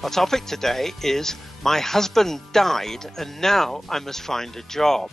Our topic today is My husband died and now I must find a job.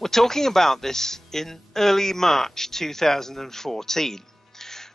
We're talking about this in early March 2014.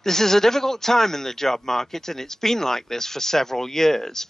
This is a difficult time in the job market, and it's been like this for several years.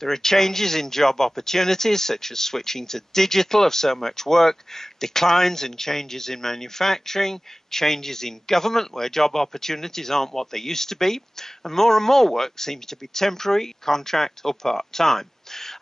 There are changes in job opportunities, such as switching to digital of so much work, declines and changes in manufacturing, changes in government where job opportunities aren't what they used to be, and more and more work seems to be temporary, contract, or part time.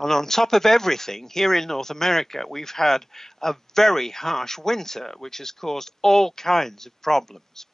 And on top of everything, here in North America, we've had a very harsh winter, which has caused all kinds of problems.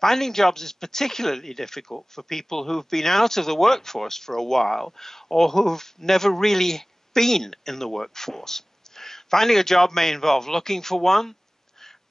Finding jobs is particularly difficult for people who've been out of the workforce for a while or who've never really been in the workforce. Finding a job may involve looking for one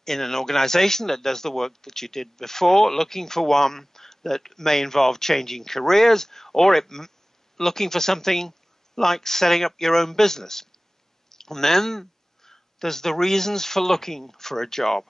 in an organization that does the work that you did before, looking for one that may involve changing careers, or it, looking for something like setting up your own business. And then there's the reasons for looking for a job,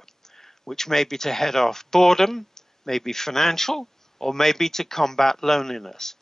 which may be to head off boredom, maybe financial, or maybe to combat loneliness.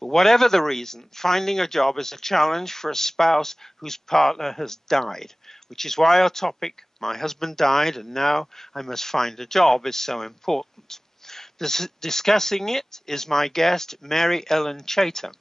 But whatever the reason, finding a job is a challenge for a spouse whose partner has died, which is why our topic, My Husband Died and Now I Must Find a Job, is so important. Dis- discussing it is my guest, Mary Ellen Chater.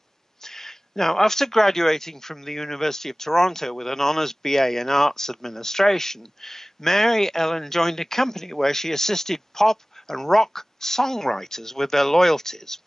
Now, after graduating from the University of Toronto with an honours BA in Arts Administration, Mary Ellen joined a company where she assisted pop and rock songwriters with their royalties.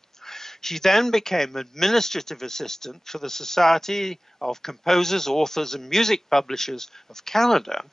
She then became administrative assistant for the Society of Composers, Authors, and Music Publishers of Canada,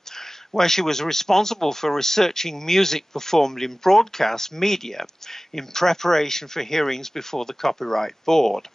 where she was responsible for researching music performed in broadcast media in preparation for hearings before the Copyright Board.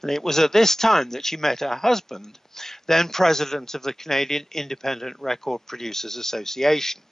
And it was at this time that she met her husband, then president of the Canadian Independent Record Producers Association.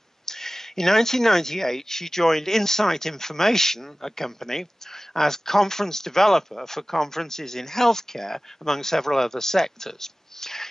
In 1998, she joined Insight Information, a company, as conference developer for conferences in healthcare, among several other sectors.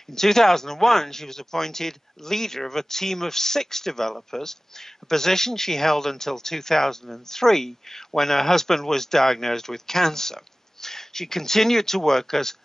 In 2001, she was appointed leader of a team of six developers, a position she held until 2003 when her husband was diagnosed with cancer. She continued to work as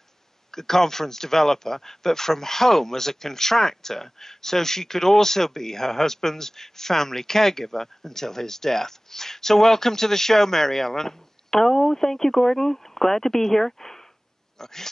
conference developer, but from home as a contractor, so she could also be her husband's family caregiver until his death. So, welcome to the show, Mary Ellen. Oh, thank you, Gordon. Glad to be here.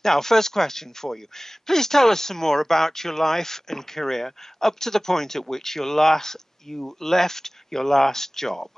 Now, first question for you. Please tell us some more about your life and career up to the point at which your last, you left your last job.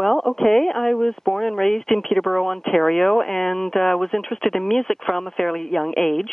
Well, okay. I was born and raised in Peterborough, Ontario, and uh, was interested in music from a fairly young age.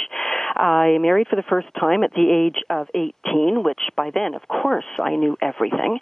I married for the first time at the age of 18, which by then, of course, I knew everything,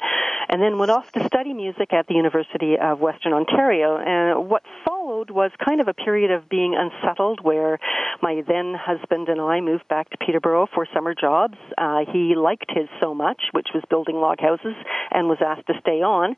and then went off to study music at the University of Western Ontario. And what followed was kind of a period of being unsettled where my then husband and I moved back to Peterborough for summer jobs. Uh, he liked his so much, which was building log houses, and was asked to stay on.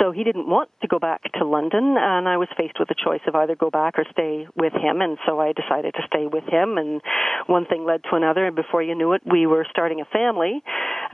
So he didn't want to go back to London, and I was faced with a choice of either go back or stay with him, and so I decided to stay with him, and one thing led to another, and before you knew it, we were starting a family.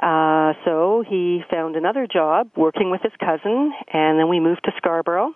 Uh, so he found another job working with his cousin, and then we moved to Scarborough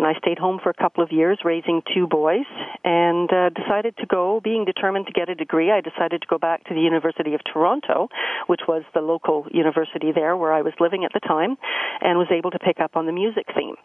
and I stayed home for a couple of years raising two boys and uh, decided to go, being determined to get a degree, I decided to go back to the University of Toronto, which was the local university there where I was living at the time, and was able to pick up on the music theme.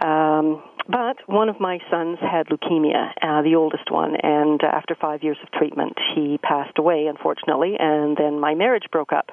Um, but one of my sons had leukemia, uh, the oldest one, and uh, after five years of treatment, he passed away, unfortunately, and then my marriage broke up.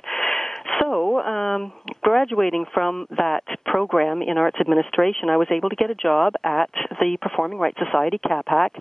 So, um, graduating from that program in arts administration, I was able to get a job at the Performing Rights Society, CAPAC,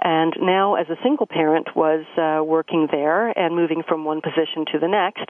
and now as a single parent was uh, working there and moving from one position to the next.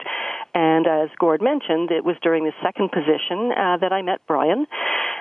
And as Gord mentioned, it was during the second position uh, that I met Brian,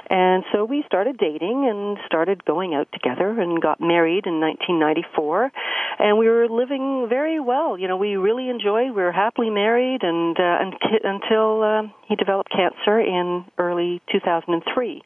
and so we started dating and started going out together and got married in 1994. And we were living very well. You know, we really enjoyed. We were happily married, and uh, until uh, he developed cancer in early 2003.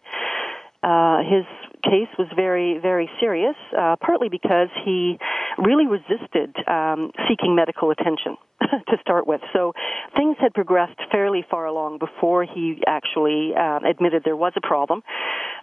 Uh, his case was very, very serious, uh, partly because he really resisted um, seeking medical attention to start with. So things had progressed fairly far along before he actually uh, admitted there was a problem.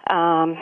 Um,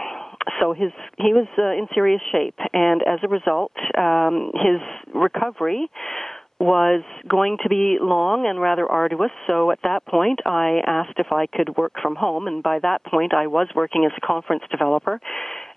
so his he was uh, in serious shape, and as a result, um, his recovery was going to be long and rather arduous. So at that point, I asked if I could work from home, and by that point, I was working as a conference developer,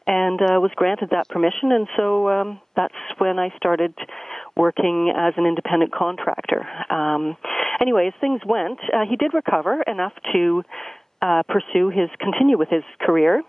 and uh, was granted that permission. And so um, that's when I started working as an independent contractor. Um, anyway, as things went, uh, he did recover enough to uh, pursue his continue with his career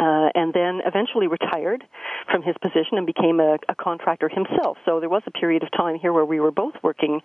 uh, and then eventually retired from his position and became a, a contractor himself. So there was a period of time here where we were both working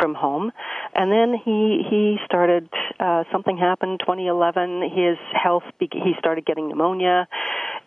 from home, and then he he started. Uh, something happened. 2011. His health. Be- he started getting pneumonia.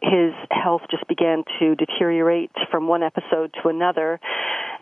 His health just began to deteriorate from one episode to another,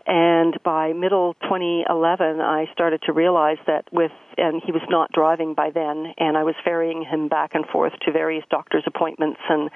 and by middle 2011, I started to realize that with, and he was not driving by then, and I was ferrying him back and forth to various doctor's appointments and,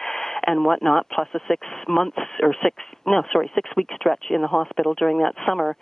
and whatnot, plus a six months or six, no, sorry, six week stretch in the hospital during that summer.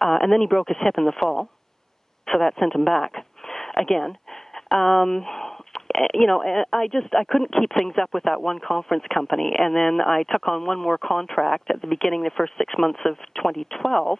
Uh, and then he broke his hip in the fall, so that sent him back again. Um, you know, I just I couldn't keep things up with that one conference company, and then I took on one more contract at the beginning, the first six months of 2012.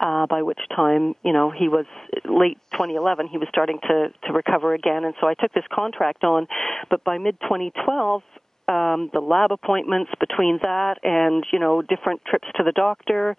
Uh, by which time, you know, he was late 2011. He was starting to to recover again, and so I took this contract on. But by mid 2012, um, the lab appointments between that and you know different trips to the doctor,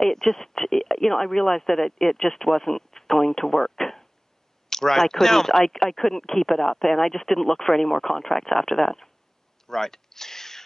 it just you know I realized that it it just wasn't going to work. Right. I couldn't. Now, I I couldn't keep it up, and I just didn't look for any more contracts after that. Right.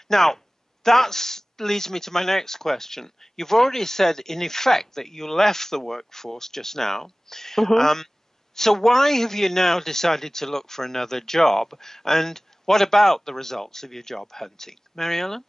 Now, that leads me to my next question. You've already said, in effect, that you left the workforce just now. Mm-hmm. Um, so why have you now decided to look for another job? And what about the results of your job hunting, Mary Ellen?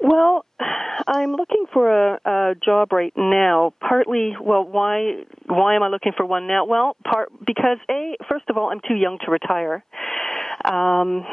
Well, I'm looking for a, a job right now. Partly, well, why why am I looking for one now? Well, part because a first of all, I'm too young to retire. Um,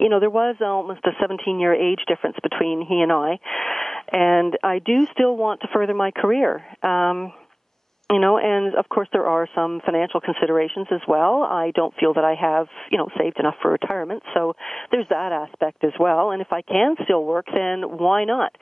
you know, there was almost a 17 year age difference between he and I, and I do still want to further my career. Um, you know, and of course there are some financial considerations as well. I don't feel that I have, you know, saved enough for retirement, so there's that aspect as well. And if I can still work, then why not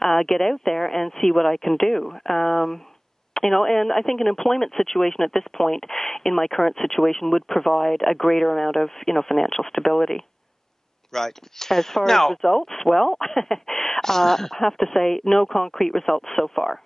uh, get out there and see what I can do? Um, you know, and I think an employment situation at this point in my current situation would provide a greater amount of, you know, financial stability. Right. As far now, as results, well, uh, I have to say no concrete results so far.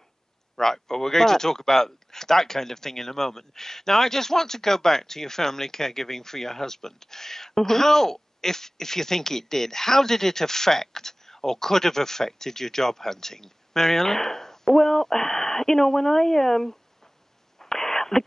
Right, but we're going But- to talk about that kind of thing in a moment. Now, I just want to go back to your family caregiving for your husband. How, if if you think it did, how did it affect or could have affected your job hunting, Mary Ellen? Well, you know, when I um, the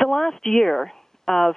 the last year of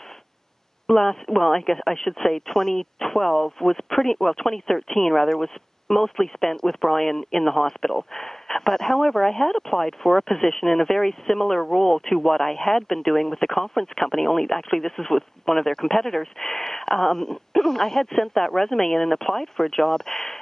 last well, I guess I should say 2012 was pretty well 2013 rather was mostly spent with Brian in the hospital. But however, I had applied for a position in a very similar role to what I had been doing with the conference company. Only actually, this is with one of their competitors. Um, I had sent that resume in and applied for a job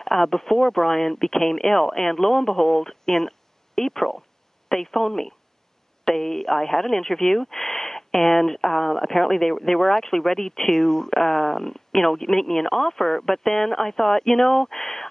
uh, before Brian became ill, and lo and behold, in April, they phoned me. They, I had an interview, and uh, apparently, they they were actually ready to, um, you know, make me an offer. But then I thought, you know,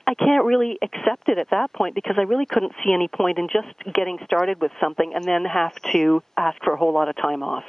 I can't really accept it at that point because I really couldn't see any point in just getting started with something and then have to ask for a whole lot of time off.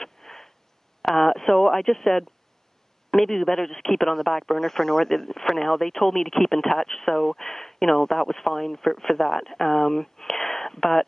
Uh, so I just said, maybe we better just keep it on the back burner for for now. They told me to keep in touch, so you know that was fine for for that. Um, but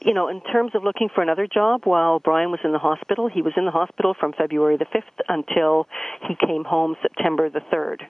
you know, in terms of looking for another job while Brian was in the hospital, he was in the hospital from February the fifth until he came home September the third.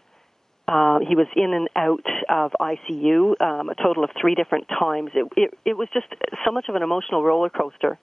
Uh, he was in and out of ICU um, a total of three different times. It, it, it was just so much of an emotional roller coaster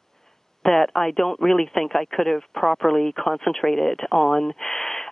that I don't really think I could have properly concentrated on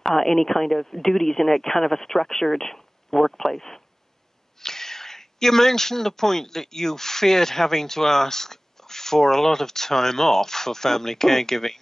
uh, any kind of duties in a kind of a structured workplace. You mentioned the point that you feared having to ask for a lot of time off for family caregiving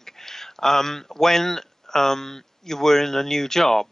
um, when um, you were in a new job.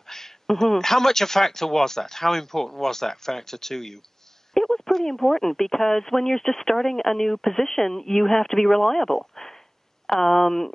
Mm-hmm. How much a factor was that? How important was that factor to you? It was pretty important because when you're just starting a new position, you have to be reliable. Um,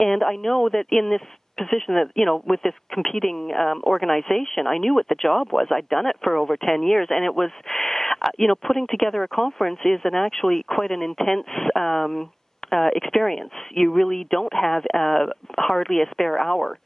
and I know that in this position that you know with this competing um, organization, I knew what the job was. I'd done it for over ten years, and it was, uh, you know, putting together a conference is an actually quite an intense. Um, uh, experience. You really don't have uh, hardly a spare hour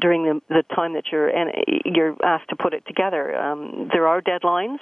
during the, the time that you're and you're asked to put it together. Um, there are deadlines,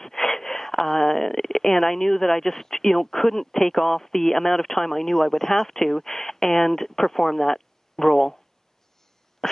uh, and I knew that I just you know couldn't take off the amount of time I knew I would have to, and perform that role.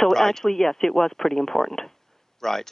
So right. actually, yes, it was pretty important. Right.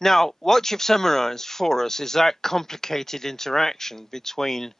Now, what you've summarized for us is that complicated interaction between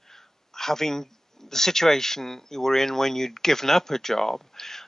having the situation you were in when you'd given up a job,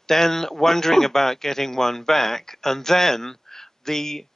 then wondering about getting one back, and then the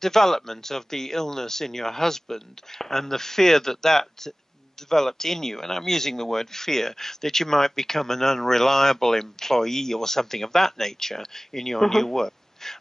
development of the illness in your husband and the fear that that developed in you, and I'm using the word fear, that you might become an unreliable employee or something of that nature in your mm-hmm. new work.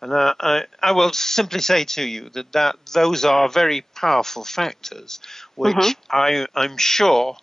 And uh, I, I, will simply say to you that, that those are very powerful factors, which mm-hmm. I, I'm sure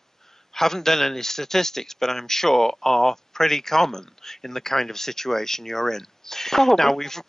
haven't done any statistics, but I'm sure are pretty common in the kind of situation you're in. Probably. Now we've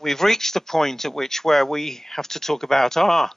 we've reached the point at which where we have to talk about our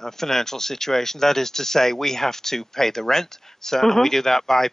uh, financial situation. That is to say, we have to pay the rent. So mm-hmm. we do that by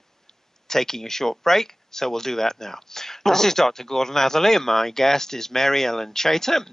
taking a short break. So we'll do that now. This is Dr. Gordon Atherley, and my guest is Mary Ellen Chater.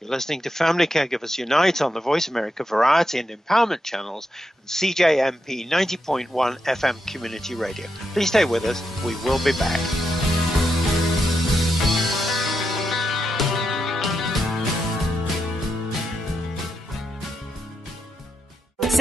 You're listening to Family Caregivers Unite on the Voice America Variety and Empowerment channels and CJMP 90.1 FM Community Radio. Please stay with us. We will be back.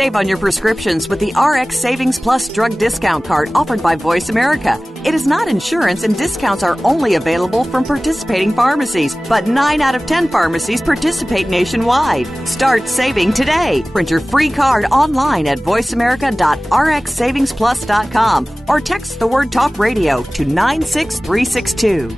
Save on your prescriptions with the RX Savings Plus drug discount card offered by Voice America. It is not insurance and discounts are only available from participating pharmacies, but 9 out of 10 pharmacies participate nationwide. Start saving today. Print your free card online at voiceamerica.rxsavingsplus.com or text the word talk radio to 96362.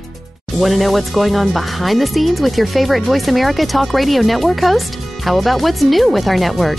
Want to know what's going on behind the scenes with your favorite Voice America Talk Radio Network host? How about what's new with our network?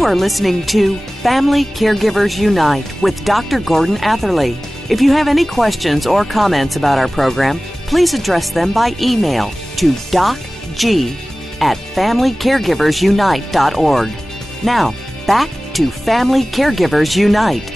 You are listening to Family Caregivers Unite with Dr. Gordon Atherley. If you have any questions or comments about our program, please address them by email to docg at familycaregiversunite.org. Now, back to Family Caregivers Unite.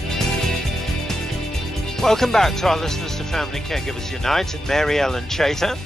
Welcome back to our listeners to Family Caregivers Unite and Mary Ellen Chater.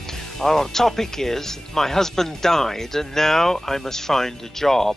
Our topic is My husband died and now I must find a job.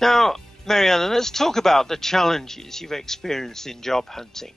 Now, Mary Ellen, let's talk about the challenges you've experienced in job hunting.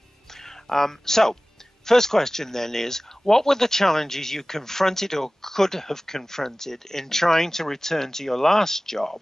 Um, so, first question then is what were the challenges you confronted or could have confronted in trying to return to your last job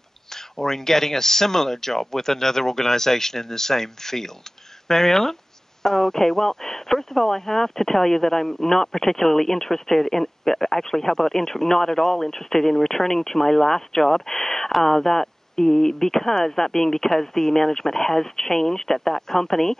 or in getting a similar job with another organization in the same field? Mary Ellen? Okay, well, first of all, I have to tell you that I'm not particularly interested in, actually, how about inter- not at all interested in returning to my last job. Uh, that the because that being because the management has changed at that company,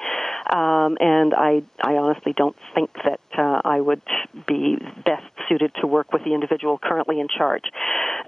um, and I I honestly don't think that uh, I would be best suited to work with the individual currently in charge.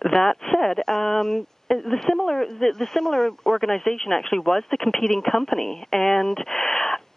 That said. Um, the similar the, the similar organization actually was the competing company and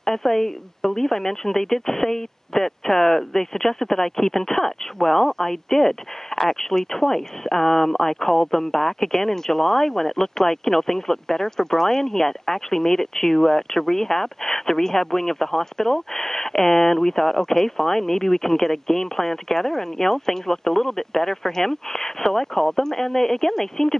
as I believe I mentioned, they did say that uh, they suggested that I keep in touch. Well, I did actually twice. Um, I called them back again in July when it looked like you know things looked better for Brian. He had actually made it to uh, to rehab, the rehab wing of the hospital, and we thought, okay, fine, maybe we can get a game plan together. And you know things looked a little bit better for him, so I called them, and they again they seemed to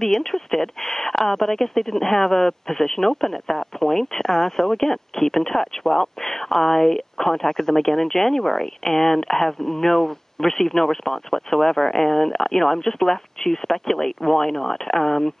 be interested, uh, but I guess they didn't have a position open at that point. Uh, so again, keep in touch. Well, I contacted them again in January and have no received no response whatsoever. And uh, you know, I'm just left to speculate why not. Um,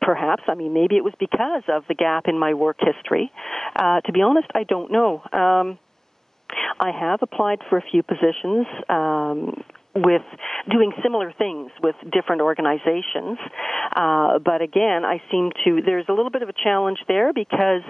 perhaps I mean maybe it was because of the gap in my work history. Uh, to be honest, I don't know. Um, I have applied for a few positions. Um, with doing similar things with different organizations. Uh, but again, I seem to, there's a little bit of a challenge there because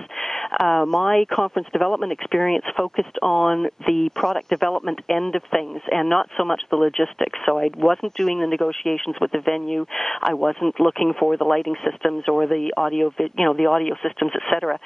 uh, my conference development experience focused on the product development end of things and not so much the logistics. So I wasn't doing the negotiations with the venue. I wasn't looking for the lighting systems or the audio, you know, the audio systems, etc.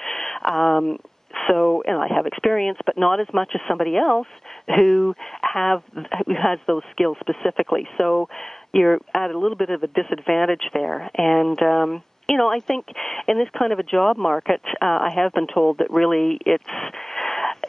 so, and I have experience, but not as much as somebody else who have who has those skills specifically. So, you're at a little bit of a disadvantage there, and um, you know, I think in this kind of a job market, uh, I have been told that really it's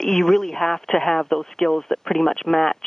you really have to have those skills that pretty much match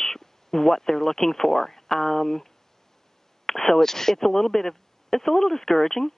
what they're looking for. Um, so it's it's a little bit of it's a little discouraging.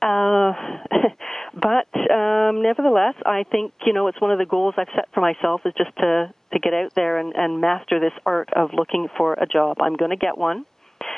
Uh, but um, nevertheless, I think you know it's one of the goals I've set for myself is just to to get out there and, and master this art of looking for a job. I'm going to get one,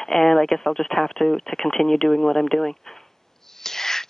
and I guess I'll just have to to continue doing what I'm doing.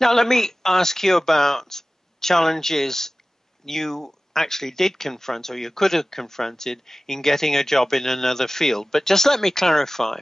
Now, let me ask you about challenges you actually did confront or you could have confronted in getting a job in another field. But just let me clarify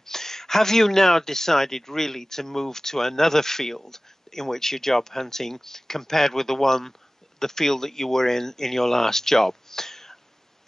have you now decided really to move to another field in which you're job hunting compared with the one, the field that you were in in your last job.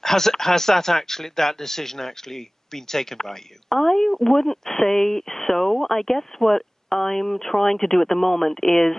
Has has that actually that decision actually been taken by you? I wouldn't say so. I guess what I'm trying to do at the moment is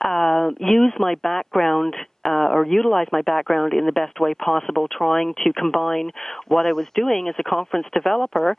uh, use my background uh, or utilize my background in the best way possible, trying to combine what I was doing as a conference developer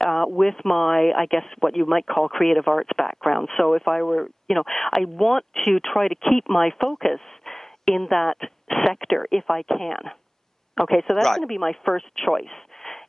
uh, with my, I guess, what you might call creative arts background. So if I were, you know, I want to try to keep my focus in that sector if I can. Okay, so that's right. going to be my first choice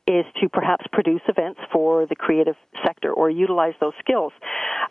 is to perhaps produce events for the creative sector or utilize those skills.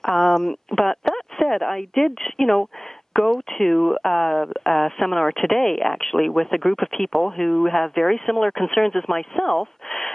Um, but that said, I did, you know, go to uh, a seminar today actually with a group of people who have very similar concerns as myself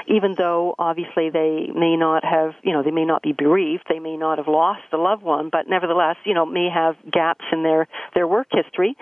even though obviously they may not have you know they may not be bereaved they may not have lost a loved one but nevertheless you know may have gaps in their their work history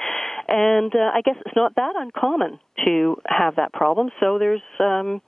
and uh, i guess it's not that uncommon to have that problem so there's um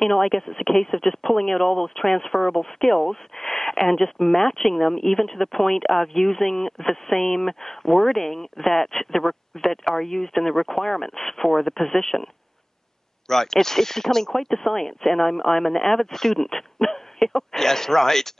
you know, I guess it's a case of just pulling out all those transferable skills and just matching them, even to the point of using the same wording that the re- that are used in the requirements for the position. Right. It's it's becoming quite the science, and I'm I'm an avid student. Yes, right.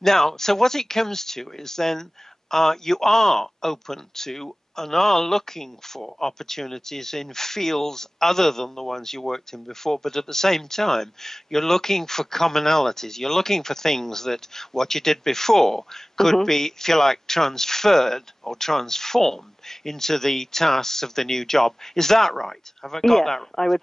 Now, so what it comes to is then uh, you are open to and are looking for opportunities in fields other than the ones you worked in before, but at the same time, you're looking for commonalities. You're looking for things that what you did before could mm-hmm. be, if you like, transferred or transformed into the tasks of the new job. Is that right? Have I got that right? I would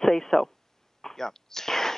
say so. Yeah.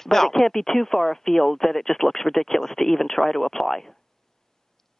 But now, it can't be too far afield that it just looks ridiculous to even try to apply.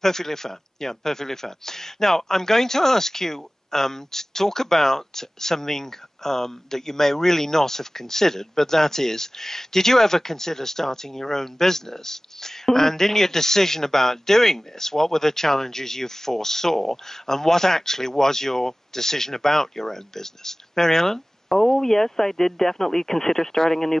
Perfectly fair. Yeah, perfectly fair. Now, I'm going to ask you um, to talk about something um, that you may really not have considered, but that is, did you ever consider starting your own business? Mm-hmm. And in your decision about doing this, what were the challenges you foresaw, and what actually was your decision about your own business? Mary Ellen? Oh, yes, I did definitely consider starting a new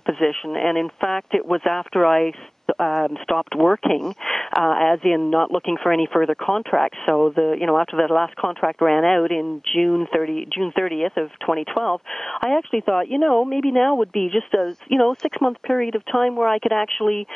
position. And in fact, it was after I um, stopped working, uh, as in not looking for any further contracts. So the you know after the last contract ran out in June 30 June 30th of 2012, I actually thought you know maybe now would be just a you know six month period of time where I could actually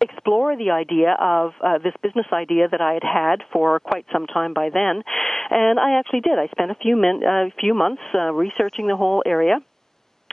explore the idea of uh, this business idea that I had had for quite some time by then, and I actually did. I spent a few min- a uh, few months uh, researching the whole area.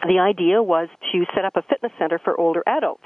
The idea was to set up a fitness center for older adults.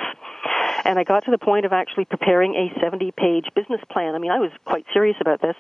And I got to the point of actually preparing a 70 page business plan. I mean, I was quite serious about this.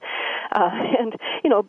Uh, and, you know,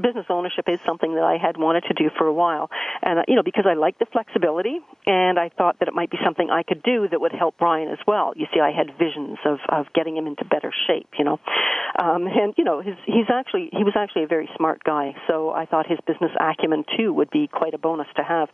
business ownership is something that I had wanted to do for a while. And, uh, you know, because I liked the flexibility and I thought that it might be something I could do that would help Brian as well. You see, I had visions of, of getting him into better shape, you know. Um, and, you know, his, he's actually, he was actually a very smart guy. So I thought his business acumen too would be quite a bonus to have.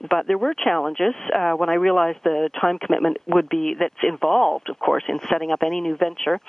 But there were challenges uh, when I realized the time commitment would be that's involved, of course, in setting up any new venture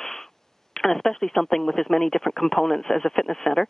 and especially something with as many different components as a fitness center.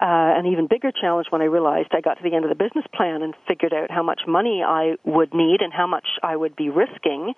Uh, an even bigger challenge when I realized I got to the end of the business plan and figured out how much money I would need and how much I would be risking,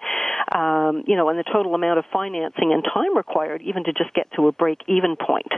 um, you know, and the total amount of financing and time required even to just get to a break even point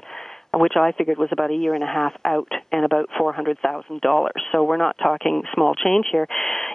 which I figured was about a year and a half out and about four hundred thousand dollars. So we're not talking small change here,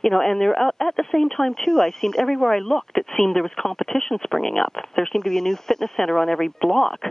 you know. And there, uh, at the same time, too, I seemed everywhere I looked, it seemed there was competition springing up. There seemed to be a new fitness center on every block.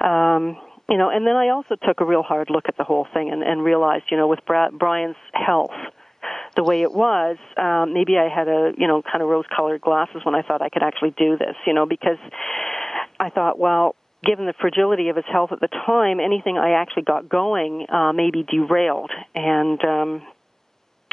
Um, you know, and then I also took a real hard look at the whole thing and, and realized, you know, with Brad, Brian's health, the way it was, um, maybe I had a you know kind of rose-colored glasses when I thought I could actually do this, you know, because I thought, well, given the fragility of his health at the time, anything I actually got going uh, may be derailed. And um,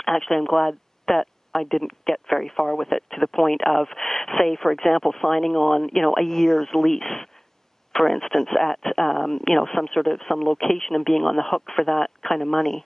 actually, I'm glad that I didn't get very far with it to the point of, say, for example, signing on, you know, a year's lease, for instance, at um, you know some sort of some location and being on the hook for that kind of money.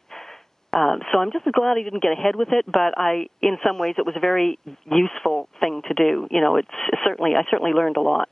Um, so I'm just glad I didn't get ahead with it, but I, in some ways, it was a very useful thing to do. You know, it's certainly I certainly learned a lot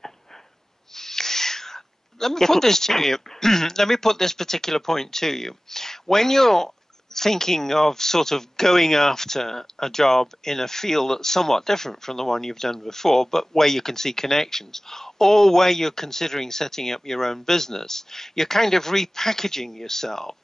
let me put this to you. let me put this particular point to you. When you're thinking of sort of going after a job in a field that's somewhat different from the one you've done before, but where you can see connections, or where you're considering setting up your own business, you're kind of repackaging yourself.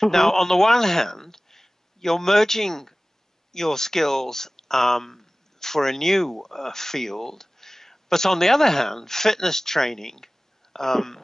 Mm-hmm. Now, on the one hand, you're merging your skills um, for a new uh, field, but on the other hand, fitness training um,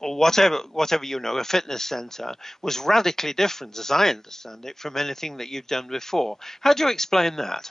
or whatever whatever you know, a fitness center was radically different, as I understand it, from anything that you've done before. How do you explain that?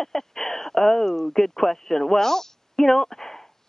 oh, good question. Well, you know,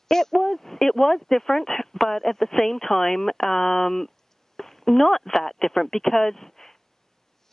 it was it was different, but at the same time, um, not that different because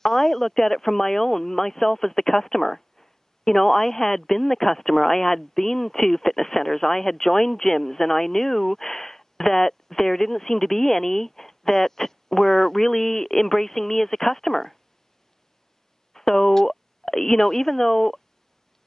I looked at it from my own myself as the customer you know, I had been the customer. I had been to fitness centers. I had joined gyms, and I knew that there didn't seem to be any that were really embracing me as a customer. So, you know, even though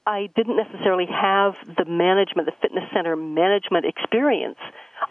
I didn't necessarily have the management, the fitness center management experience,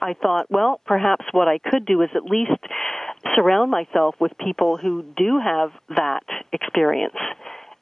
I thought, well, perhaps what I could do is at least surround myself with people who do have that experience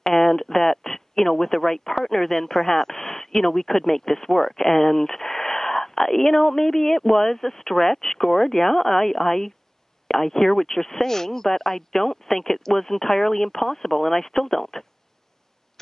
and that you know with the right partner then perhaps you know we could make this work and uh, you know maybe it was a stretch gord yeah i i i hear what you're saying but i don't think it was entirely impossible and i still don't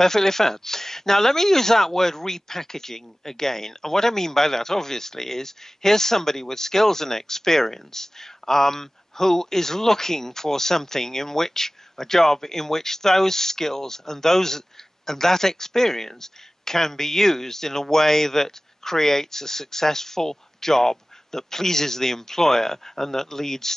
Perfectly fair. Now, let me use that word repackaging again. And what I mean by that, obviously, is here's somebody with skills and experience um, who is looking for something in which a job in which those skills and those and that experience can be used in a way that creates a successful job that pleases the employer and that leads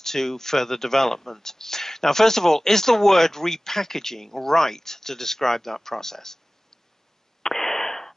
to further development. Now, first of all, is the word repackaging right to describe that process?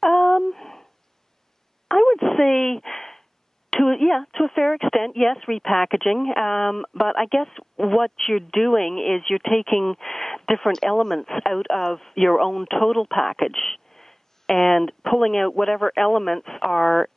Um, I would say yeah, to a fair extent, yes, repackaging. Um, but I guess what you're doing is you're taking different elements out of your own total package and pulling out whatever elements are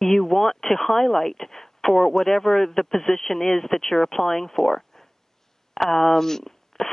you want to highlight for whatever the position is that you're applying for. Um,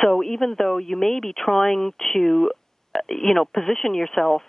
so even though you may be trying to, uh, you know, position yourself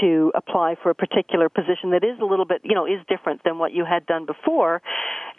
to apply for a particular position that is a little bit, you know, is different than what you had done before,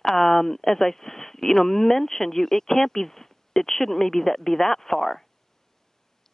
um, as I, you know, mentioned, you it can't be, it shouldn't maybe that be that far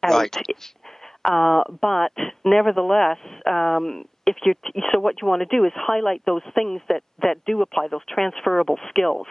out. Right. Uh, but nevertheless, um, if you're t- so what you want to do is highlight those things that that do apply, those transferable skills.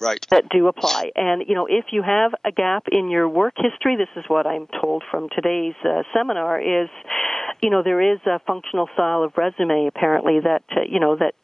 Right. That do apply, and you know, if you have a gap in your work history, this is what I'm told from today's uh, seminar is, you know, there is a functional style of resume apparently that uh, you know that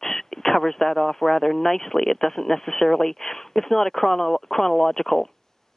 covers that off rather nicely. It doesn't necessarily, it's not a chrono- chronological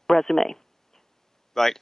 resume. Right.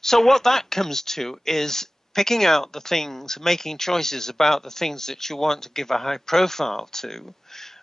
So what that comes to is picking out the things, making choices about the things that you want to give a high profile to.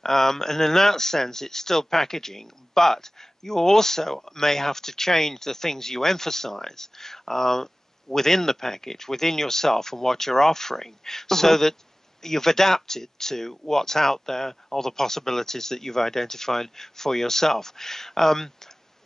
Um, and in that sense, it's still packaging, but you also may have to change the things you emphasize uh, within the package, within yourself, and what you're offering, mm-hmm. so that you've adapted to what's out there, all the possibilities that you've identified for yourself. Um,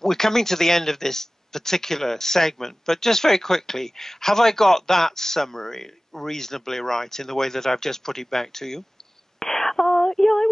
we're coming to the end of this particular segment. But just very quickly, have I got that summary reasonably right in the way that I've just put it back to you?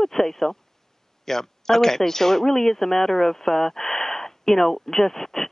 Would say so. Yeah, I would say so. It really is a matter of, uh, you know, just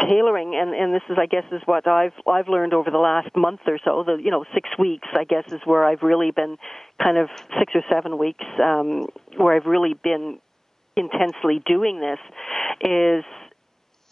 tailoring and and this is I guess is what I've I've learned over the last month or so the you know 6 weeks I guess is where I've really been kind of 6 or 7 weeks um where I've really been intensely doing this is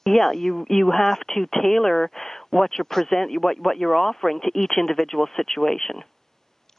yeah, you you have to tailor what you're present what what you're offering to each individual situation.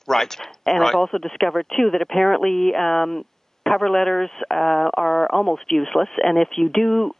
Right. And right. I've also discovered too that apparently um, cover letters uh, are almost useless, and if you do.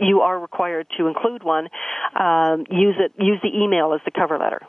You are required to include one. Um, use it. Use the email as the cover letter.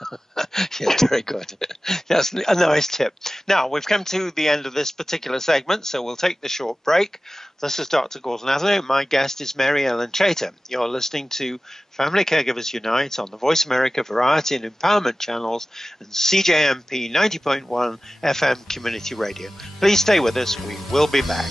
yeah, very good. That's a nice tip. Now, we've come to the end of this particular segment, so we'll take the short break. This is Dr. Gordon Atherley. My guest is Mary Ellen Chater. You're listening to Family Caregivers Unite on the Voice America Variety and Empowerment channels and CJMP 90.1 FM Community Radio. Please stay with us. We will be back.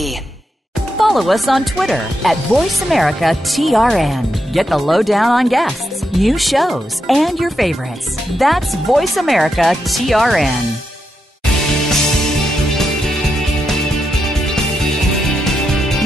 Follow us on Twitter at VoiceAmericaTRN. Get the lowdown on guests, new shows, and your favorites. That's VoiceAmericaTRN.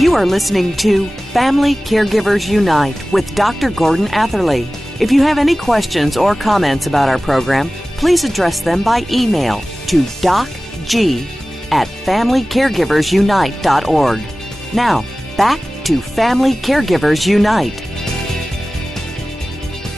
You are listening to Family Caregivers Unite with Dr. Gordon Atherley. If you have any questions or comments about our program, please address them by email to docg at familycaregiversunite.org. Now, back to Family Caregivers Unite.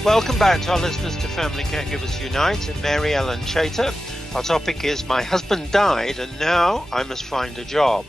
Welcome back to our listeners to Family Caregivers Unite and Mary Ellen Chater. Our topic is My husband died and now I must find a job.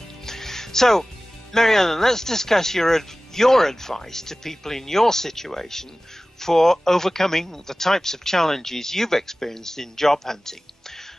So, Mary Ellen, let's discuss your, your advice to people in your situation for overcoming the types of challenges you've experienced in job hunting.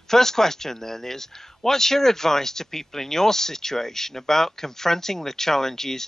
First question then is What's your advice to people in your situation about confronting the challenges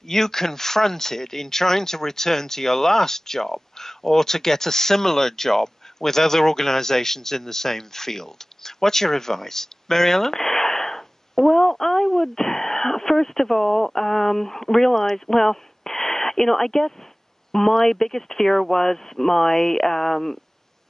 you confronted in trying to return to your last job or to get a similar job with other organizations in the same field? What's your advice? Mary Ellen? Well, I would first of all um, realize, well, you know, I guess my biggest fear was my um,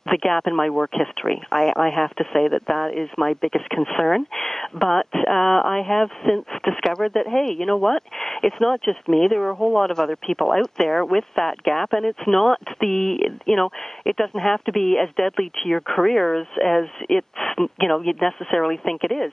the gap in my work history. I, I have to say that that is my biggest concern. But uh, I have since discovered that, hey, you know what? It's not just me. There are a whole lot of other people out there with that gap, and it's not the, you know, it doesn't have to be as deadly to your careers as it's, you know, you'd necessarily think it is.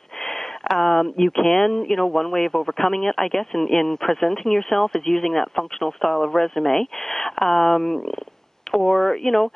Um, you can, you know, one way of overcoming it, I guess, in, in presenting yourself is using that functional style of resume. Um, or you know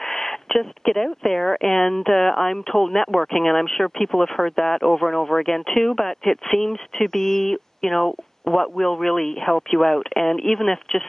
just get out there. And uh, i'm told networking and i'm sure people have heard that over and over again too but it seems to be you know what will really help you out. And even if just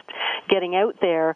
getting out there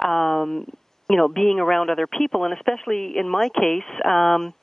um you know being around other people and especially in my case um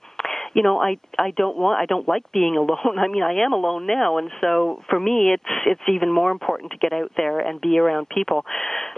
you know i i don't want i don't like being alone. I mean i am alone now and so for me it's it's even more important to get out there and be around people.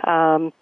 Um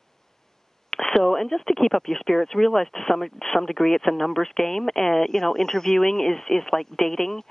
so, and just to keep up your spirits, realize to some some degree it's a numbers game. And you know, interviewing is is like dating.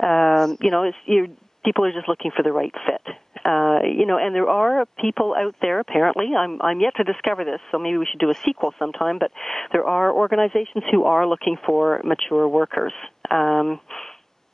Um, you know, it's, you people are just looking for the right fit. Uh, you know, and there are people out there. Apparently, I'm I'm yet to discover this, so maybe we should do a sequel sometime. But there are organizations who are looking for mature workers. Um,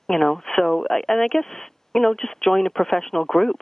you know, so and I guess you know, just join a professional group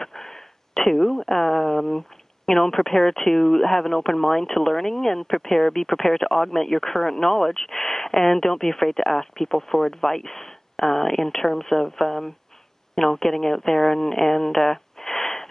too. Um, you know, and prepare to have an open mind to learning and prepare, be prepared to augment your current knowledge, and don't be afraid to ask people for advice uh, in terms of, um, you know, getting out there and and uh,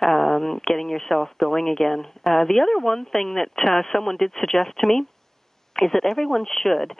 um, getting yourself going again. Uh, the other one thing that uh, someone did suggest to me is that everyone should,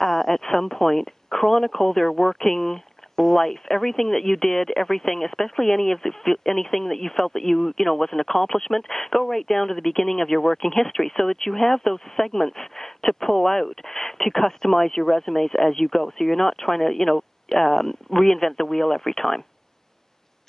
uh, at some point, chronicle their working life everything that you did everything especially any of the anything that you felt that you you know was an accomplishment go right down to the beginning of your working history so that you have those segments to pull out to customize your resumes as you go so you're not trying to you know um, reinvent the wheel every time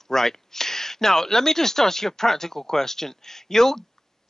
Right. Now, let me just ask you a practical question. You're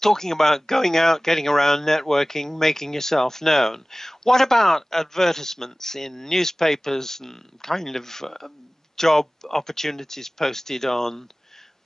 talking about going out, getting around, networking, making yourself known. What about advertisements in newspapers and kind of um, job opportunities posted on,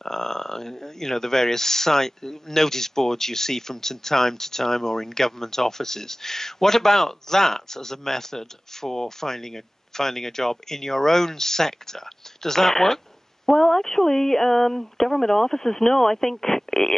uh, you know, the various site notice boards you see from time to time or in government offices? What about that as a method for finding a finding a job in your own sector? Does that work? Well, actually, um, government offices, no. I think,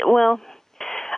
well,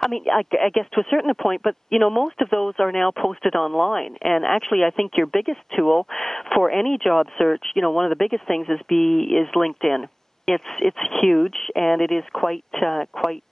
I mean, I, I guess to a certain point, but you know, most of those are now posted online. And actually, I think your biggest tool for any job search, you know, one of the biggest things is be is LinkedIn. It's it's huge and it is quite uh, quite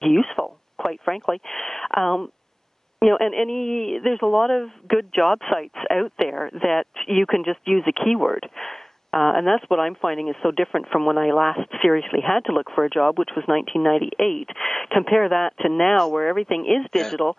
useful, quite frankly. Um, you know, and any there's a lot of good job sites out there that you can just use a keyword. Uh, and that's what I'm finding is so different from when I last seriously had to look for a job, which was 1998. Compare that to now, where everything is digital.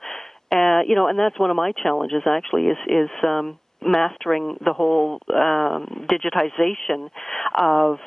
Uh, you know, and that's one of my challenges actually is is um, mastering the whole um, digitization of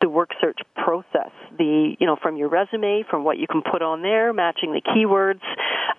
the work search process the you know from your resume from what you can put on there matching the keywords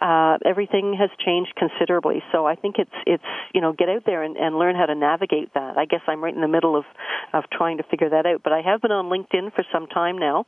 uh, everything has changed considerably. So I think it's it's you know get out there and, and learn how to navigate that. I guess I'm right in the middle of of trying to figure that out. But I have been on LinkedIn for some time now,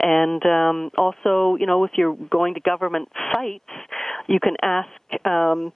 and um, also you know if you're going to government sites, you can ask. Um,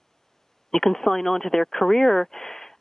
you can sign on to their career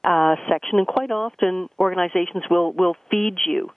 uh, section, and quite often organizations will will feed you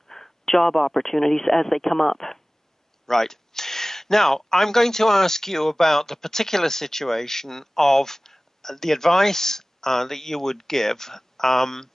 job opportunities as they come up. Right. Now, I'm going to ask you about the particular situation of the advice uh, that you would give um,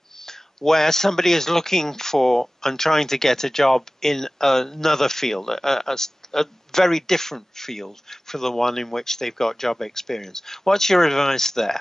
where somebody is looking for and trying to get a job in another field, a, a, a very different field from the one in which they've got job experience. What's your advice there?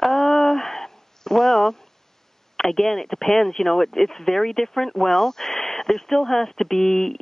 Uh, well, again, it depends. You know, it, it's very different. Well, there still has to be,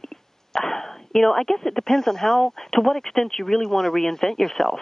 you know, I guess it depends on how, to what extent you really want to reinvent yourself.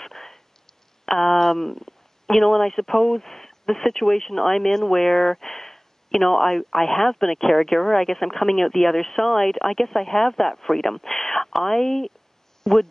Um, you know, and I suppose the situation I'm in where, you know, I, I have been a caregiver. I guess I'm coming out the other side. I guess I have that freedom. I would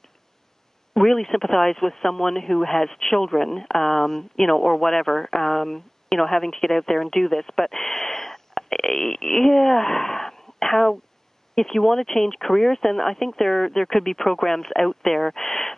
really sympathize with someone who has children, um, you know, or whatever, um, you know, having to get out there and do this. But yeah, how if you want to change careers, then I think there there could be programs out there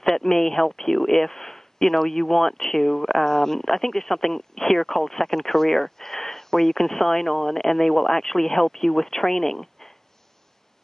that may help you if you know you want to. Um, I think there's something here called Second Career, where you can sign on and they will actually help you with training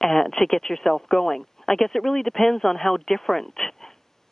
and to get yourself going. I guess it really depends on how different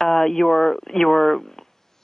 uh, your your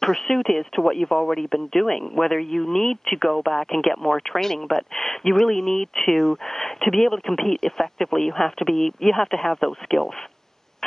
pursuit is to what you've already been doing whether you need to go back and get more training but you really need to to be able to compete effectively you have to be you have to have those skills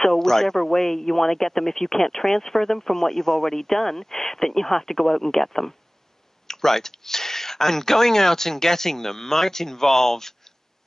so whichever right. way you want to get them if you can't transfer them from what you've already done then you have to go out and get them right and going out and getting them might involve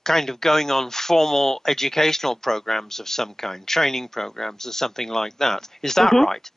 kind of going on formal educational programs of some kind, training programs or something like that. Is that mm-hmm. right?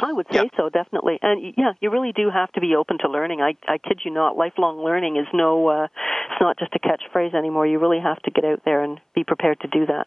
I would say yeah. so, definitely. And yeah, you really do have to be open to learning. I, I kid you not, lifelong learning is no, uh, it's not just a catchphrase anymore. You really have to get out there and be prepared to do that.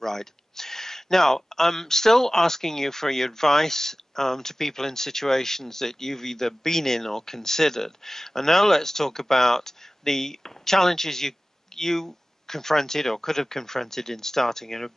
Right. Now, I'm still asking you for your advice um, to people in situations that you've either been in or considered. And now let's talk about the challenges you you confronted or could have confronted in starting a,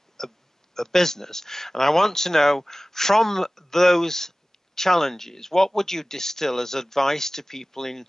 a, business. And I want to know from those challenges, what would you distill as advice to people in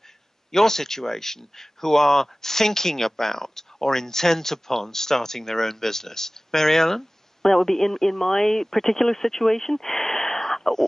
your situation who are thinking about or intent upon starting their own business? Mary Ellen? That would be in, in my particular situation.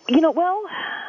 You know, well,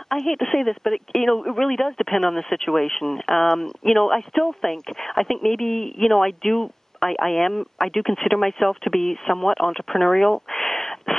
I hate to say this, but it, you know, it really does depend on the situation. Um, you know, I still think, I think maybe, you know, I do, I, I am, I do consider myself to be somewhat entrepreneurial.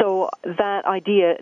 So that idea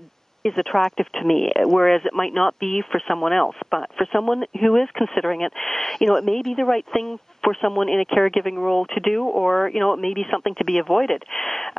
is attractive to me, whereas it might not be for someone else. But for someone who is considering it, you know, it may be the right thing for someone in a caregiving role to do, or you know, it may be something to be avoided.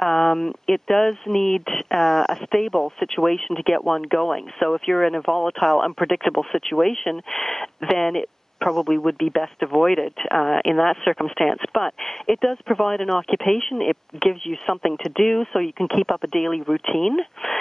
Um, it does need uh, a stable situation to get one going. So if you're in a volatile, unpredictable situation, then it probably would be best avoided uh, in that circumstance. But it does provide an occupation. It gives you something to do so you can keep up a daily routine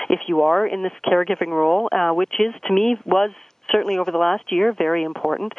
if you are in this caregiving role, uh, which is, to me, was certainly over the last year very important.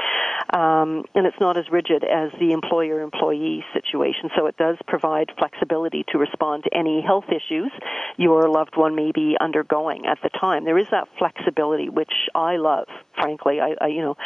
Um, and it's not as rigid as the employer employee situation. So it does provide flexibility to respond to any health issues your loved one may be undergoing at the time. There is that flexibility, which I love, frankly. I, I you know,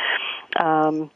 um,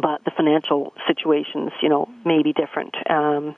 but the financial situations, you know, may be different. Um,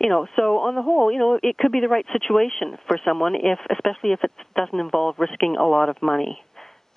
you know, so on the whole, you know, it could be the right situation for someone if, especially if it doesn't involve risking a lot of money.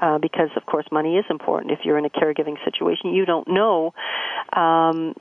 Uh, because of course money is important if you're in a caregiving situation. You don't know, um,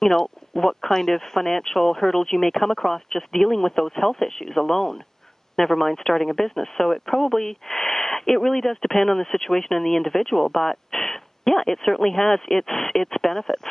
you know, what kind of financial hurdles you may come across just dealing with those health issues alone. Never mind starting a business. So it probably, it really does depend on the situation and the individual. But yeah, it certainly has its its benefits.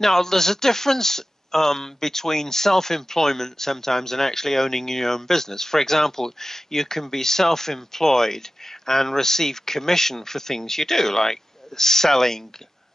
Now, there's a difference um, between self-employment sometimes and actually owning your own business. For example, you can be self-employed and receive commission for things you do, like selling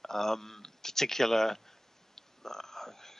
um, particular uh,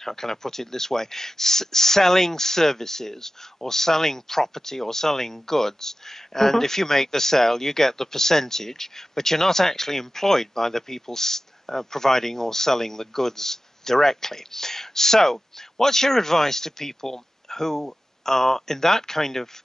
how can I put it this way, S- selling services or selling property or selling goods. And Mhm. if you make the sale, you get the percentage, but you're not actually employed by the people s- uh, providing or selling the goods directly. So, what's your advice to people who are in that kind of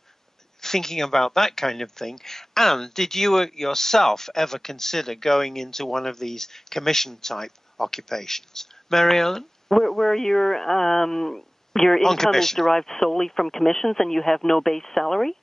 thinking about that kind of thing? And did you yourself ever consider going into one of these commission type occupations? Mary Ellen? Where, where your um, your income is derived solely from commissions and you have no base salary?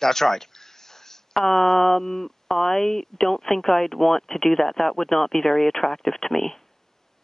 That's right. Um, I don't think I'd want to do that. That would not be very attractive to me.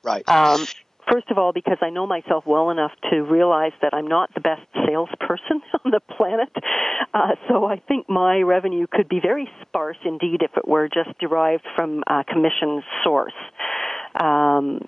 Right. Um, first of all, because I know myself well enough to realize that I'm not the best salesperson on the planet. Uh, so I think my revenue could be very sparse indeed if it were just derived from a commission source. Um,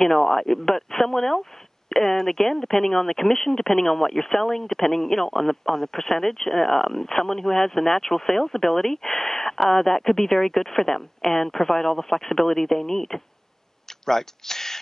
you know, I, but someone else and again, depending on the commission, depending on what you're selling, depending you know on the on the percentage, um, someone who has the natural sales ability, uh, that could be very good for them and provide all the flexibility they need. Right.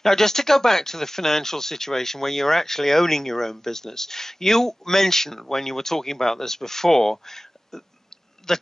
Now, just to go back to the financial situation where you're actually owning your own business, you mentioned when you were talking about this before the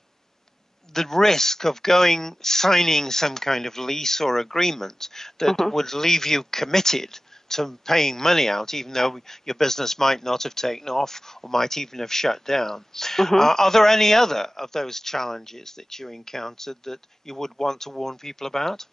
the risk of going signing some kind of lease or agreement that would leave you committed to paying money out, even though your business might not have taken off or might even have shut down. Uh, are there any other of those challenges that you encountered that you would want to warn people about?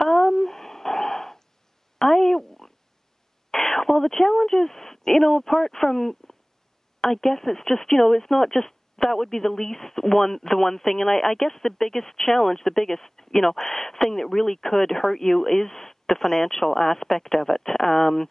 Um, I well, the challenge is, you know, apart from, I guess it's just, you know, it's not just that would be the least one, the one thing, and I, I guess the biggest challenge, the biggest, you know, thing that really could hurt you is the financial aspect of it. Um,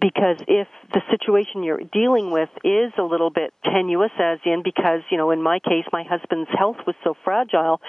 because if the situation you're dealing with is a little bit tenuous, as in because, you know, in my case, my husband's health was so fragile,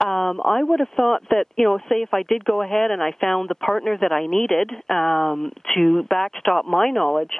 um, I would have thought that, you know, say if I did go ahead and I found the partner that I needed um, to backstop my knowledge,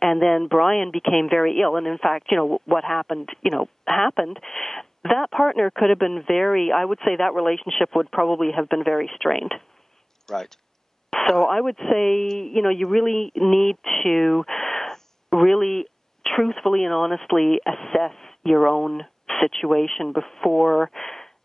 and then Brian became very ill, and in fact, you know, what happened, you know, happened. That partner could have been very. I would say that relationship would probably have been very strained. Right. So I would say, you know, you really need to really truthfully and honestly assess your own situation before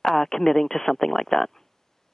uh, committing to something like that.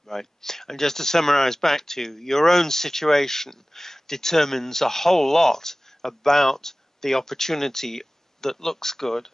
Right. And just to summarize back to you, your own situation determines a whole lot about the opportunity that looks good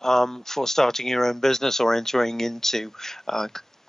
um, for starting your own business or entering into uh,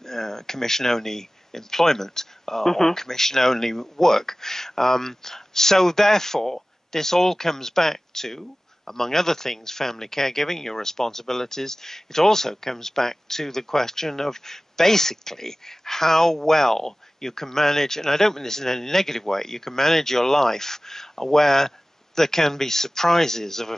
uh, commission only employment uh, or Mhm. commission only work. Um, so, therefore, this all comes back to, among other things, family caregiving, your responsibilities. It also comes back to the question of basically how well you can manage, and I don't mean this in any negative way, you can manage your life where there can be surprises of a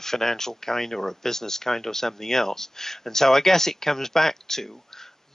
financial kind or a business kind or something else. And so I guess it comes back to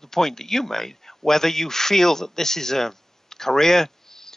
the point that you made whether you feel that this is a career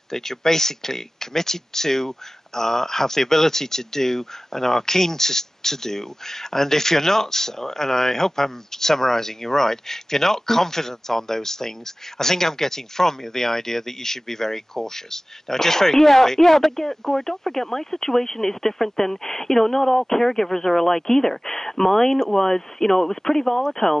that you're basically committed to, uh, have the ability to do, and are keen to, to do. And if you're not so, and I hope I'm summarizing you right, if you're not confident on those things, I think I'm getting from you the idea that you should be very cautious. Now, just very Yeah, quickly. yeah, but Gord, don't forget my situation is different than you know. Not all caregivers are alike either. Mine was, you know, it was pretty volatile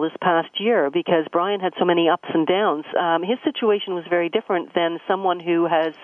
this past year because Brian had so many ups and downs. Um, his situation was very different than someone who has,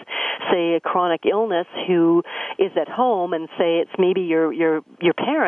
say, a chronic illness who is at home and say it's maybe your your your parent,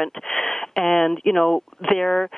and you know they're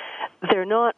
they're not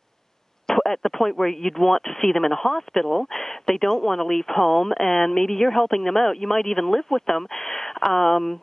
at the point where you'd want to see them in a hospital. They don't want to leave home, and maybe you're helping them out. You might even live with them, um,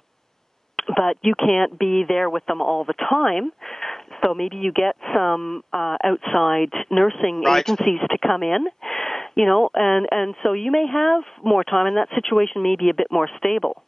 but you can't be there with them all the time. So maybe you get some uh, outside nursing Right. agencies to come in, you know, and and so you may have more time, and that situation may be a bit more stable.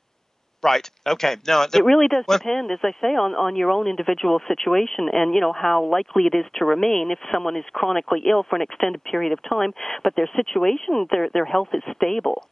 Right. Okay. Now, the, It really does well- depend, as I say, on, on your own individual situation and, you know, how likely it is to remain if someone is chronically ill for an extended period of time, but their situation, their, their health is stable.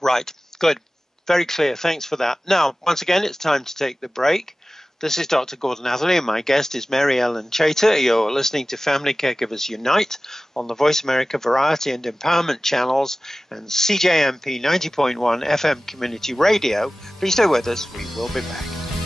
Right. Good. Very clear. Thanks for that. Now, once again, it's time to take the break. This is Dr. Gordon Atherley, and my guest is Mary Ellen Chater. You're listening to Family Caregivers Unite on the Voice America Variety and Empowerment channels and CJMP 90.1 FM Community Radio. Please stay with us. We will be back.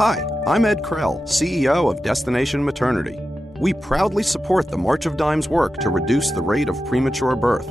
Hi, I'm Ed Krell, CEO of Destination Maternity. We proudly support the March of Dimes work to reduce the rate of premature birth.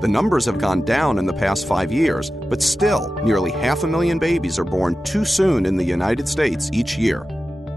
The numbers have gone down in the past five years, but still, nearly half a million babies are born too soon in the United States each year.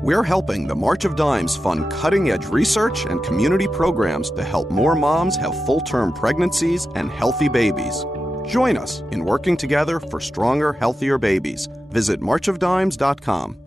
We're helping the March of Dimes fund cutting edge research and community programs to help more moms have full term pregnancies and healthy babies. Join us in working together for stronger, healthier babies. Visit marchofdimes.com.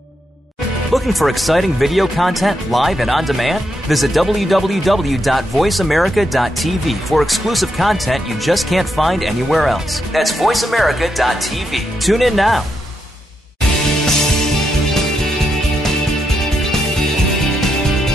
Looking for exciting video content live and on demand? Visit www.voiceamerica.tv for exclusive content you just can't find anywhere else. That's voiceamerica.tv. Tune in now.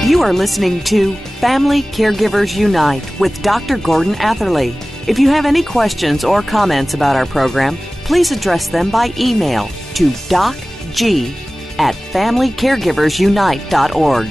You are listening to Family Caregivers Unite with Dr. Gordon Atherley. If you have any questions or comments about our program, please address them by email to docg at FamilyCaregiversUnite.org.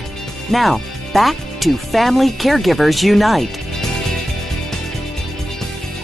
Now, back to Family Caregivers Unite.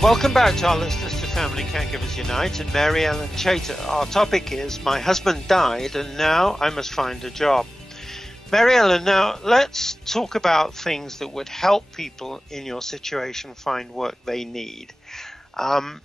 Welcome back to our listeners to Family Caregivers Unite and Mary Ellen Chater. Our topic is My husband died and now I must find a job. Mary Ellen, now let's talk about things that would help people in your situation find work they need. Um,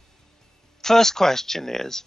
first question is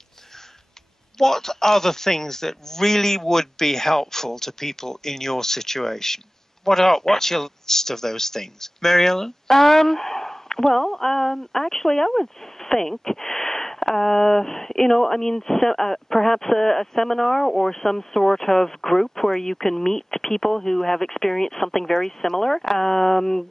what are the things that really would be helpful to people in your situation? What are what's your list of those things, Mary Ellen? Um, well, um, actually, I would think uh, you know, I mean, uh, perhaps a, a seminar or some sort of group where you can meet people who have experienced something very similar, um,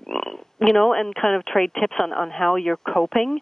you know, and kind of trade tips on, on how you're coping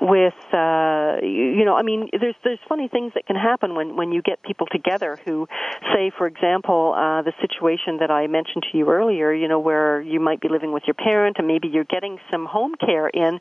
with, uh, you know, I mean, there's there's funny things that can happen when when you get people together who, say, for example, uh, the situation that I mentioned to you earlier, you know, where you might be living with your parent and maybe you're getting some home care in.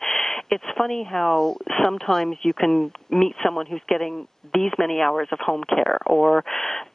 It's funny how sometimes you can meet someone who's getting these many hours of home care or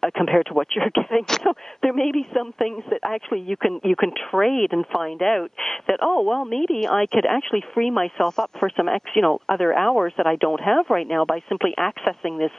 uh, compared to what you're getting so there may be some things that actually you can you can trade and find out that oh well maybe I could actually free myself up for some ex you know other hours that I don't have right now by simply accessing this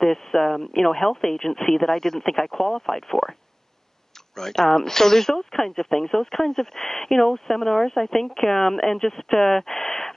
this um, you know health agency that I didn't think I qualified for Right. Um, so there's those kinds of things, those kinds of, you know, seminars. I think, um, and just uh,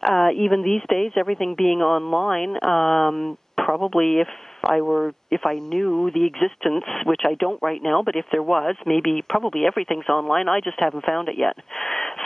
uh, even these days, everything being online. Um, probably, if I were, if I knew the existence, which I don't right now, but if there was, maybe probably everything's online. I just haven't found it yet.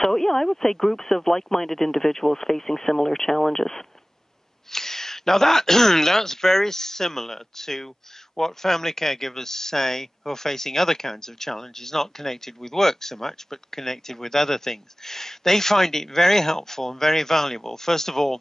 So yeah, I would say groups of like-minded individuals facing similar challenges. Now that that's very similar to what family caregivers say who are facing other kinds of challenges, not connected with work so much, but connected with other things. They find it very helpful and very valuable, first of all,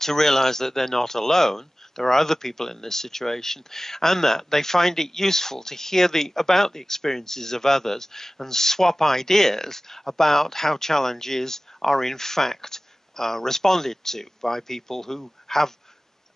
to realize that they're not alone. There are other people in this situation, and that they find it useful to hear the, about the experiences of others and swap ideas about how challenges are in fact uh, responded to by people who have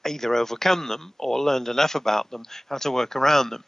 either overcome them or learned enough about them how to work around them.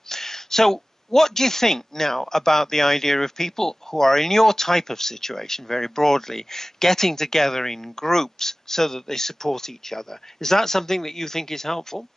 So, what do you think now about the idea of people who are in your type of situation, very broadly, getting together in groups so that they support each other? Is that something that you think is helpful?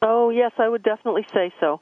Oh, yes, I would definitely say so.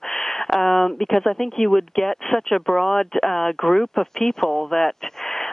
Um, because I think you would get such a broad uh, group of people that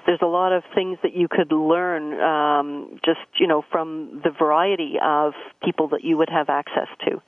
there's a lot of things that you could learn um, just you know from the variety of people that you would have access to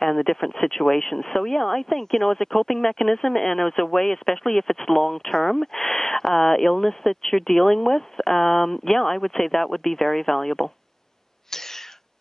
and the different situations. So yeah, I think you know as a coping mechanism and as a way, especially if it's long term uh, illness that you're dealing with, um, yeah, I would say that would be very valuable.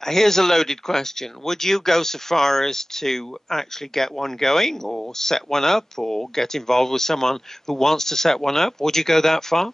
Here's a loaded question. Would you go so far as to actually get one going or set one up or get involved with someone who wants to set one up? Would you go that far?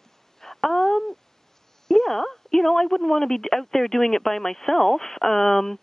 Um, yeah, you know, I wouldn't want to be out there doing it by myself. Um,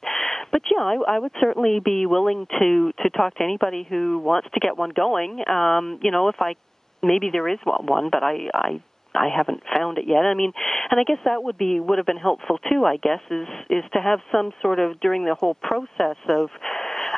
but yeah, I, I would certainly be willing to to talk to anybody who wants to get one going. Um, you know, if I maybe there is one, but I I I haven't found it yet. I mean, and I guess that would be would have been helpful too. I guess is is to have some sort of during the whole process of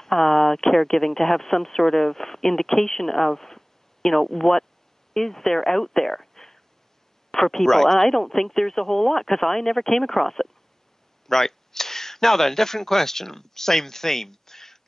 uh, caregiving to have some sort of indication of you know what is there out there for people. Right. And I don't think there's a whole lot because I never came across it. Right. Now then, different question, same theme.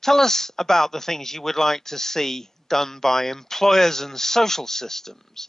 Tell us about the things you would like to see done by employers and social systems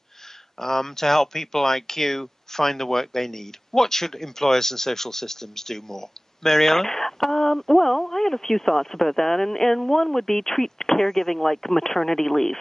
um, to help people like you find the work they need. What should employers and social systems do more? Mary Ellen? Um, well, I had a few thoughts about that, and, and one would be treat caregiving like maternity leave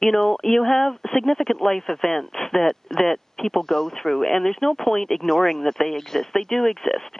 you know you have significant life events that that people go through and there's no point ignoring that they exist they do exist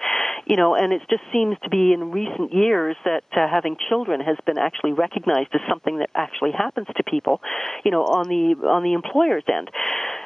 you know and it just seems to be in recent years that uh, having children has been actually recognized as something that actually happens to people you know on the on the employer's end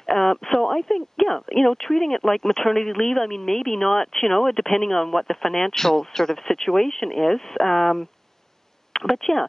uh, so I think, yeah, you know, treating it like maternity leave. I mean, maybe not, you know, depending on what the financial sort of situation is. Um, but yeah,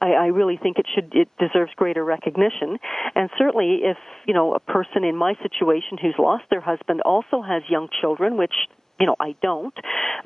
I, I really think it should it deserves greater recognition. And certainly, if you know a person in my situation who's lost their husband also has young children, which you know I don't,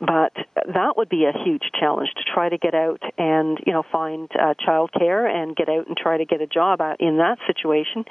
but that would be a huge challenge to try to get out and you know find uh, childcare and get out and try to get a job out in that situation.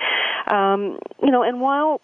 Um, you know, and while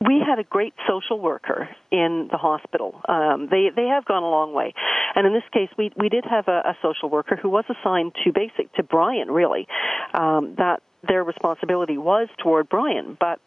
we had a great social worker in the hospital. Um, they they have gone a long way, and in this case, we we did have a, a social worker who was assigned to basic to Brian. Really, um, that their responsibility was toward Brian, but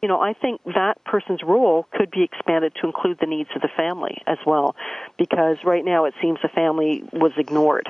you know, I think that person's role could be expanded to include the needs of the family as well, because right now it seems the family was ignored.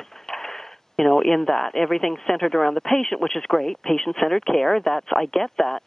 You know, in that everything's centered around the patient, which is great, patient-centered care. That's I get that,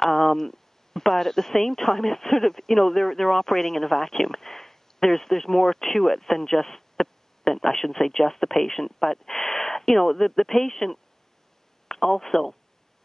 um, but at the same time, it's sort of you know they're they're operating in a vacuum. There's there's more to it than just the than, I shouldn't say just the patient, but you know the the patient also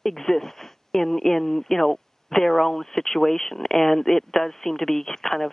exists in in you know their own situation, and it does seem to be kind of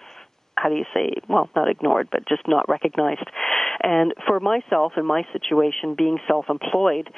how do you say, well, not ignored, but just not recognized. And for myself in my situation, being self employed,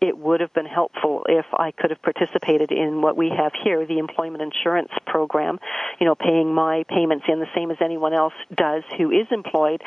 it would have been helpful if I could have participated in what we have here, the employment insurance program, you know, paying my payments in the same as anyone else does who is employed,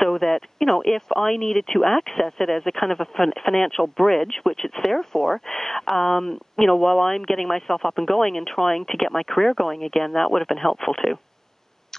so that, you know, if I needed to access it as a kind of a financial bridge, which it's there for, um, you know, while I'm getting myself up and going and trying to get my career going again, that would have been helpful too.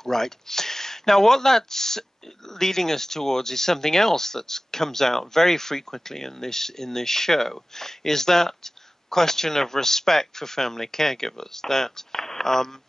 Right. Now, what that's leading us towards is something else that comes out very frequently in this in this show, is that question of respect for family caregivers. That um,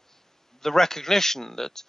the recognition that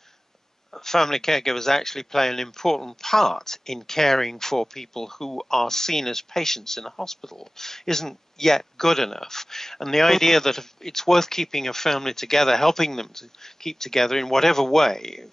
family caregivers actually play an important part in caring for people who are seen as patients in a hospital isn't yet good enough. And the idea that it's worth keeping a family together, helping them to keep together in whatever way,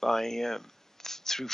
by um, through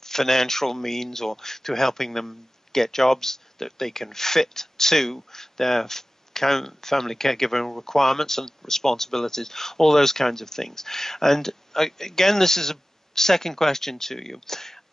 financial means or through helping them get jobs that they can fit to their family caregiver requirements and responsibilities, all those kinds of things. And uh, again, this is a second question to you.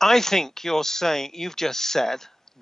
I think you're saying, you've just said,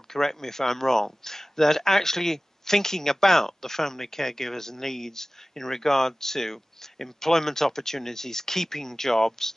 correct me if I'm wrong, that actually thinking about the family caregiver's needs in regard to employment opportunities, keeping jobs,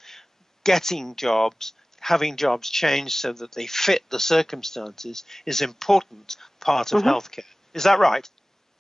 getting jobs, having jobs change so that they fit the circumstances is important part of mm-hmm. healthcare. Is that right?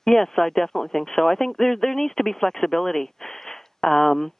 Yes, I definitely think so. I think there there needs to be flexibility. Um,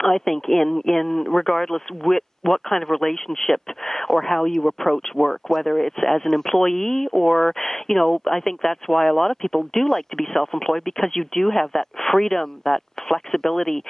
I think in in regardless with what kind of relationship or how you approach work, whether it's as an employee or, you know, I think that's why a lot of people do like to be self-employed because you do have that freedom, that flexibility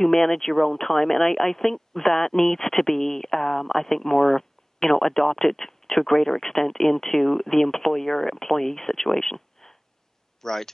to manage your own time. And I, I think that needs to be, um, I think, more, you know, adopted to a greater extent into the employer-employee situation. Right.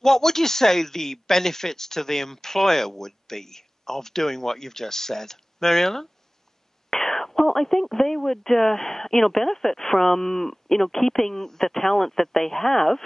What would you say the benefits to the employer would be of doing what you've just said, Mary Ellen? Well, I think they would, uh, you know, benefit from, you know, keeping the talent that they have,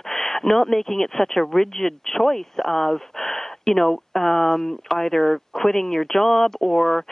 not making it such a rigid choice of, you know, um, either quitting your job or,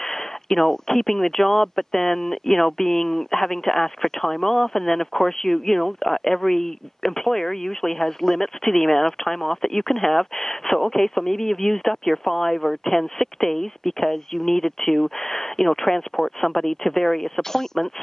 you know, keeping the job, but then, you know, being having to ask for time off, and then of course you, you know, uh, every employer usually has limits to the amount of time off that you can have. So okay, so maybe you've used up your five or ten sick days because you needed to, you know, transport somebody to various appointments.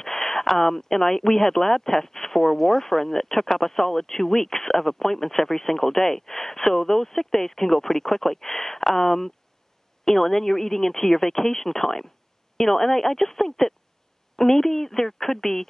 Um, and I, we had lab tests for warfarin that took up a solid two weeks of appointments every single day. So those sick days can go pretty quickly. Um, you know, and then you're eating into your vacation time you know, and I, I just think that maybe there could be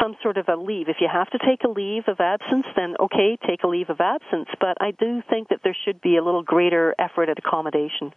some sort of a leave. If you have to take a leave of absence, then okay, take a leave of absence. But I do think that there should be a little greater effort at accommodation.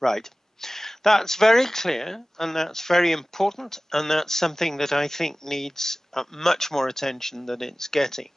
Right. That's very clear, and that's very important, and that's something that I think needs uh, much more attention than it's getting.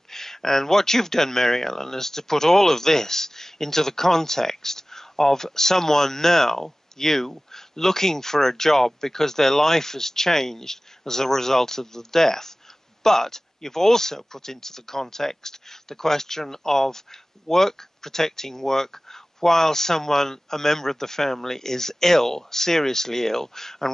And what you've done, Mary Ellen, is to put all of this into the context of someone now, you, looking for a job because their life has changed as a result of the death. But you've also put into the context the question of work, protecting work, while someone, a member of the family, is ill, seriously ill, and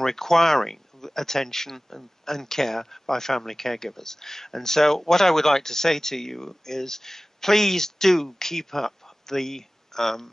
requiring attention and, and care by family caregivers. And so, what I would like to say to you is please do keep up the um,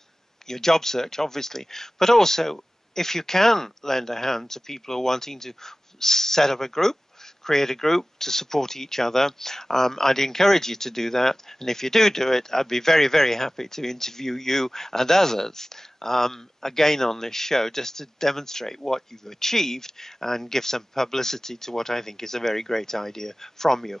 your job search, obviously, but also if you can lend a hand to people who are wanting to set up a group, create a group to support each other, um, I'd encourage you to do that. And if you do do it, I'd be very, very happy to interview you and others um, again on this show just to demonstrate what you've achieved and give some publicity to what I think is a very great idea from you.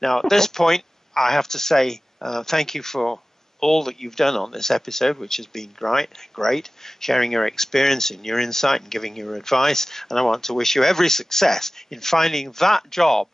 Now, at this point, I have to say uh, thank you for all that you've done on this episode, which has been great, great, sharing your experience and your insight and giving your advice. And I want to wish you every success in finding that job,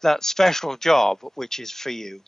that special job, which is for you.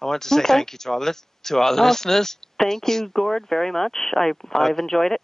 I want to say okay. thank you to our, li- to our oh, listeners. Thank you, Gord, very much. I, uh, I've enjoyed it.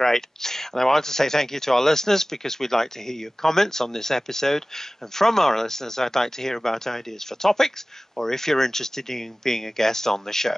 Great. And I want to say thank you to our listeners because we'd like to hear your comments on this episode. And from our listeners, I'd like to hear about ideas for topics or if you're interested in being a guest on the show.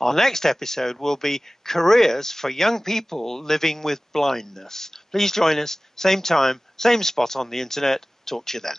Our next episode will be Careers for Young People Living with Blindness. Please join us, same time, same spot on the internet. Talk to you then.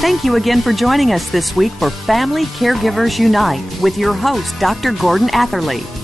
Thank you again for joining us this week for Family Caregivers Unite with your host, Dr. Gordon Atherley.